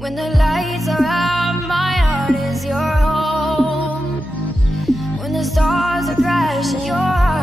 When the lights are out, my heart is your home. When the stars are crashing, your heart.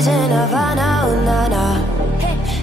boys in Havana, oh na na.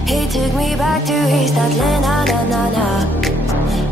He took me back to East Atlanta, na na na.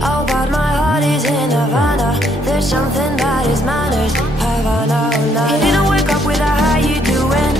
Oh, but my heart is in Havana. There's something about his manners, Havana, oh na na. He didn't wake up with a how you doing.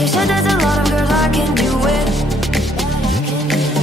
He said there's a lot of girls I can do it.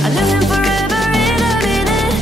I knew him forever in a minute.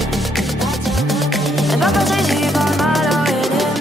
And Papa says he found my in him.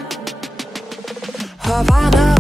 Havana.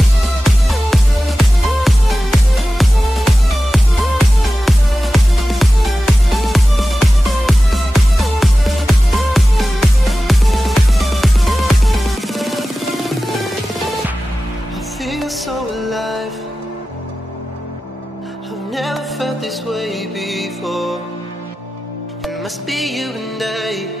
you and I.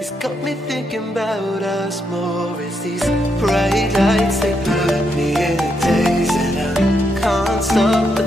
It's got me thinking about us more. It's these bright lights, they put me in a daze, and I can't stop.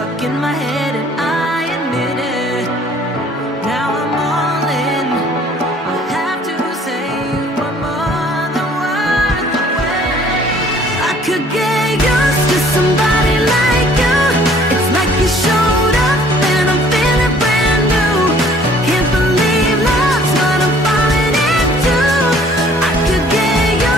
stuck in my head.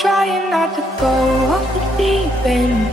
trying not to go off the deep end.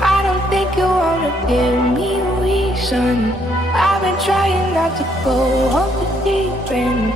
I don't think you wanna give me a reason. I've been trying not to go off the deep end.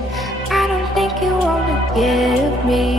I don't think you wanna give me.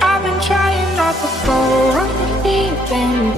I've been trying not to go off the deep end.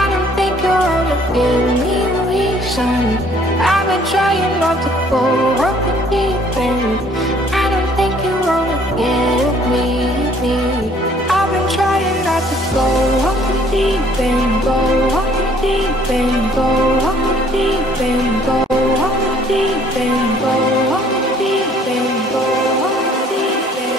I don't think you wanna give me a reason. I've been trying not to go off the deep end. I don't think you wanna give.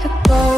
could go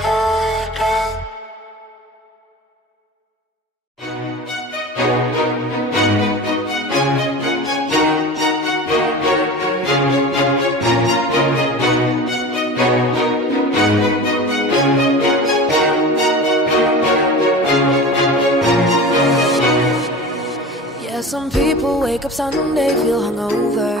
I feel hungover.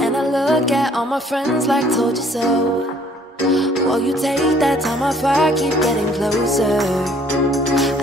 And I look at all my friends like told you so. While you take that time off, I keep getting closer.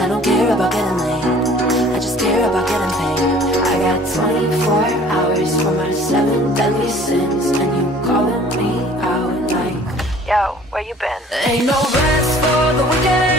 I don't care about getting laid, I just care about getting paid. I got 24 hours for my seven deadly sins, and you calling me out like, Yo, where you been? Ain't no rest for the weekend.